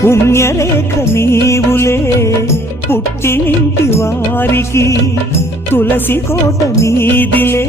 పుణ్యరేఖ నీవులే పుట్టినింటి వారికి తులసి కోట నీదిలే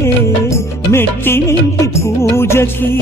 మెట్టినింటి పూజకి.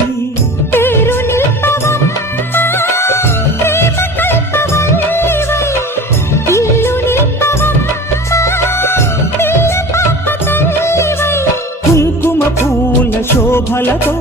కుంకుమ పూల శోభలతో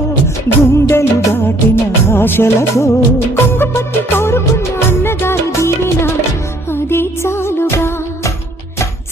గుండెలు దాటిన ఆశలతో అదే చాలుగా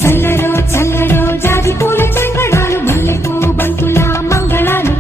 చల్లరో చల్లరో జాజి పూల చెంగడాలు మల్లెపూ బంతుల మంగళాలు.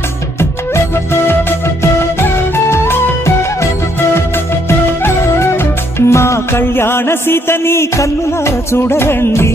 మా కళ్యాణ సీతని కన్నులార చూడరండి.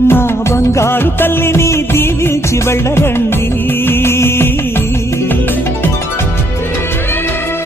మా బంగారు తల్లిని దీవించి వెళ్ళరండి.